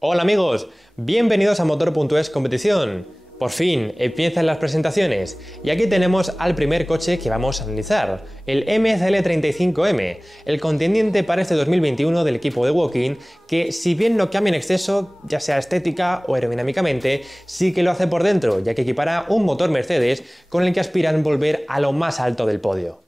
Hola amigos, bienvenidos a Motor.es Competición. Por fin, empiezan las presentaciones y aquí tenemos al primer coche que vamos a analizar, el MCL35M, el contendiente para este 2021 del equipo de Walking, que si bien no cambia en exceso, ya sea estética o aerodinámicamente, sí que lo hace por dentro, ya que equipará un motor Mercedes con el que aspiran volver a lo más alto del podio.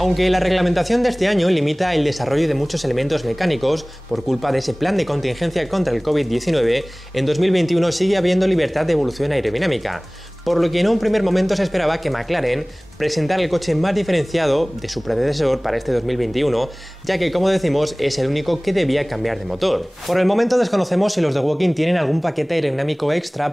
Aunque la reglamentación de este año limita el desarrollo de muchos elementos mecánicos por culpa de ese plan de contingencia contra el COVID-19, en 2021 sigue habiendo libertad de evolución aerodinámica, por lo que en un primer momento se esperaba que McLaren presentara el coche más diferenciado de su predecesor para este 2021, ya que como decimos es el único que debía cambiar de motor. Por el momento desconocemos si los de Walking tienen algún paquete aerodinámico extra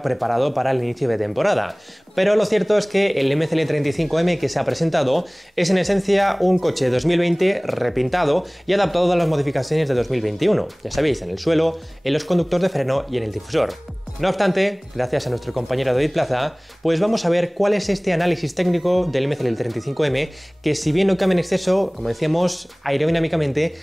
preparado para el inicio de temporada, pero lo cierto es que el MCL35M que se ha presentado es en esencia un coche 2020 repintado y adaptado a las modificaciones de 2021, ya sabéis, en el suelo, en los conductores de freno y en el difusor. No obstante, gracias a nuestro compañero David Plaza, pues vamos a ver cuál es este análisis técnico del MCL 35M, que si bien no cambia en exceso, como decíamos, aerodinámicamente,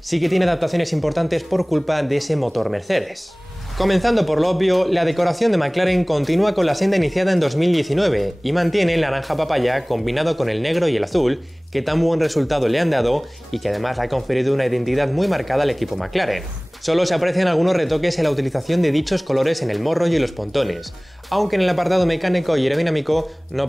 sí que tiene adaptaciones importantes por culpa de ese motor Mercedes. Comenzando por lo obvio, la decoración de McLaren continúa con la senda iniciada en 2019 y mantiene el naranja papaya combinado con el negro y el azul, que tan buen resultado le han dado y que además ha conferido una identidad muy marcada al equipo McLaren. Solo se aprecian algunos retoques en la utilización de dichos colores en el morro y en los pontones, aunque en el apartado mecánico y aerodinámico no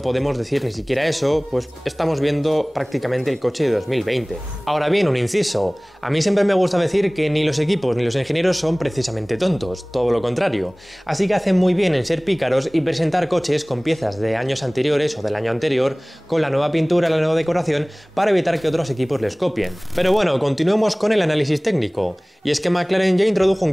podemos decir ni siquiera eso, pues estamos viendo prácticamente el coche de 2020. Ahora bien, un inciso, a mí siempre me gusta decir que ni los equipos ni los ingenieros son precisamente tontos, todo lo contrario, así que hacen muy bien en ser pícaros y presentar coches con piezas de años anteriores o del año anterior, con la nueva pintura, la nueva decoración, para evitar que otros equipos les copien. Pero bueno, continuemos con el análisis técnico, y es que McLaren ya introdujo un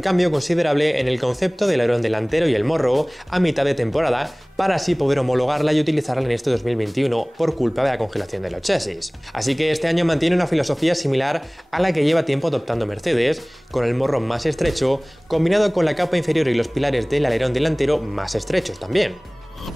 cambio considerable en el concepto del alerón delantero y el morro a mitad de temporada para así poder homologarla y utilizarla en este 2021 por culpa de la congelación de los chasis. Así que este año mantiene una filosofía similar a la que lleva tiempo adoptando Mercedes, con el morro más estrecho, combinado con la capa inferior y los pilares del alerón delantero más estrechos también.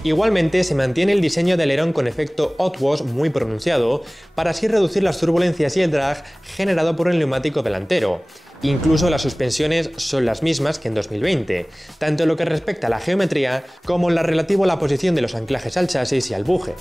Igualmente se mantiene el diseño de alerón con efecto hot wash muy pronunciado para así reducir las turbulencias y el drag generado por el neumático delantero. Incluso las suspensiones son las mismas que en 2020, tanto en lo que respecta a la geometría como en la relativo a la posición de los anclajes al chasis y al buje.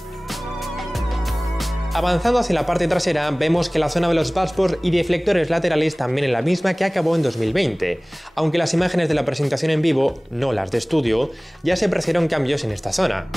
Avanzando hacia la parte trasera, vemos que la zona de los valspos y deflectores laterales también es la misma que acabó en 2020, aunque las imágenes de la presentación en vivo, no las de estudio, ya se apreciaron cambios en esta zona.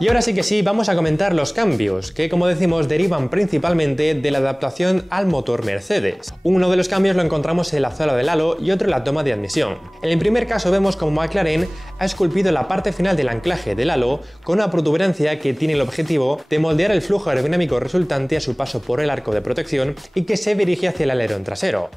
Y ahora sí que sí, vamos a comentar los cambios, que como decimos derivan principalmente de la adaptación al motor Mercedes. Uno de los cambios lo encontramos en la zona del halo y otro en la toma de admisión. En el primer caso vemos como McLaren ha esculpido la parte final del anclaje del halo con una protuberancia que tiene el objetivo de moldear el flujo aerodinámico resultante a su paso por el arco de protección y que se dirige hacia el alerón trasero.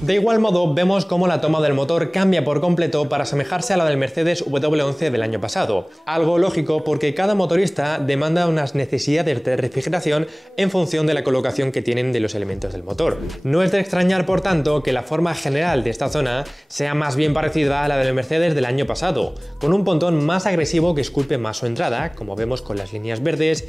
De igual modo, vemos cómo la toma del motor cambia por completo para asemejarse a la del Mercedes W11 del año pasado. Algo lógico porque cada motorista demanda unas necesidades de refrigeración en función de la colocación que tienen de los elementos del motor. No es de extrañar, por tanto, que la forma general de esta zona sea más bien parecida a la del Mercedes del año pasado, con un pontón más agresivo que esculpe más su entrada, como vemos con las líneas verdes,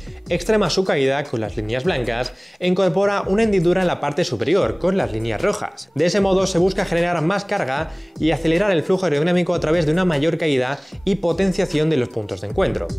extrema su caída con las líneas blancas, e incorpora una hendidura en la parte superior con las líneas rojas. Ese modo se busca generar más carga y acelerar el flujo aerodinámico a través de una mayor caída y potenciación de los puntos de encuentro.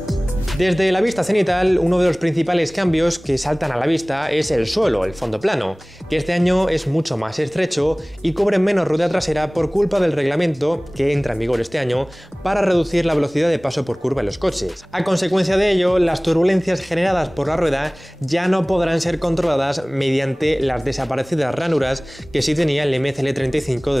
Desde la vista cenital, uno de los principales cambios que saltan a la vista es el suelo, el fondo plano, que este año es mucho más estrecho y cubre menos rueda trasera por culpa del reglamento que entra en vigor este año para reducir la velocidad de paso por curva en los coches. A consecuencia de ello, las turbulencias generadas por la rueda ya no podrán ser controladas mediante las desaparecidas ranuras que sí tenía el MCL35 de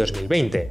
2020.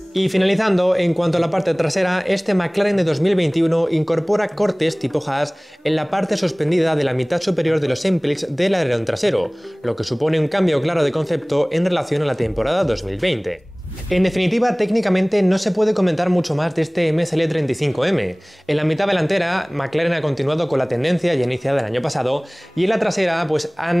Y finalizando, en cuanto a la parte trasera, este McLaren de 2021 incorpora cortes tipo Haas en la parte suspendida de la mitad superior de los emplex del alerón trasero, lo que supone un cambio claro de concepto en relación a la temporada 2020. En definitiva, técnicamente no se puede comentar mucho más de este MSL35M. En la mitad delantera, McLaren ha continuado con la tendencia ya iniciada el año pasado y en la trasera pues han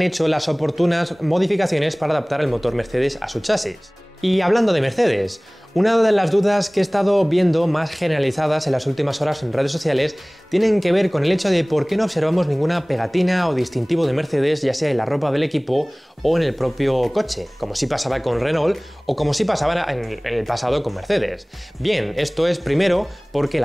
hecho las oportunas modificaciones para adaptar el motor Mercedes a su chasis. Y hablando de Mercedes, Una de las dudas que he estado viendo más generalizadas en las últimas horas en redes sociales tienen que ver con el hecho de por qué no observamos ninguna pegatina o distintivo de Mercedes, ya sea en la ropa del equipo o en el propio coche, como si pasaba con Renault o como si pasaba en el pasado con Mercedes. Bien, esto es primero porque el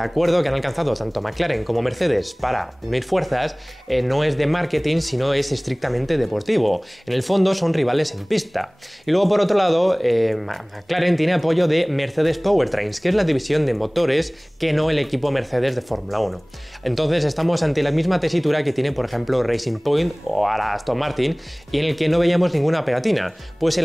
acuerdo que han alcanzado tanto McLaren como Mercedes para unir fuerzas eh, no es de marketing, sino es estrictamente deportivo. En el fondo son rivales en pista. Y luego por otro lado, eh, McLaren tiene apoyo de Mercedes Powertrains, que es la división de motores que no el equipo Mercedes de Fórmula 1. Entonces estamos ante la misma tesitura que tiene por ejemplo Racing Point o ahora Aston Martin y en el que no veíamos ninguna pegatina, pues el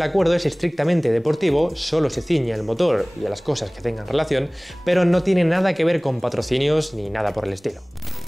acuerdo es estrictamente deportivo, solo se ciñe al motor y a las cosas que tengan relación, pero no tiene nada que ver con patrocinios ni nada por el estilo.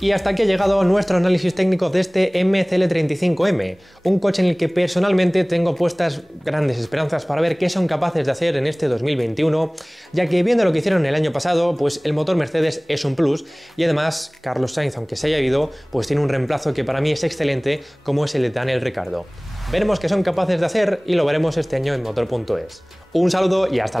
Y hasta aquí ha llegado nuestro análisis técnico de este MCL35M, un coche en el que personalmente tengo puestas grandes esperanzas para ver qué son capaces de hacer en este 2021, ya que viendo lo que hicieron el año pasado, pues el motor Mercedes es un plus y además Carlos Sainz, aunque se haya ido, pues tiene un reemplazo que para mí es excelente como es el de Daniel Ricardo. Veremos qué son capaces de hacer y lo veremos este año en motor.es. Un saludo y hasta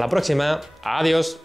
la próxima. Adiós.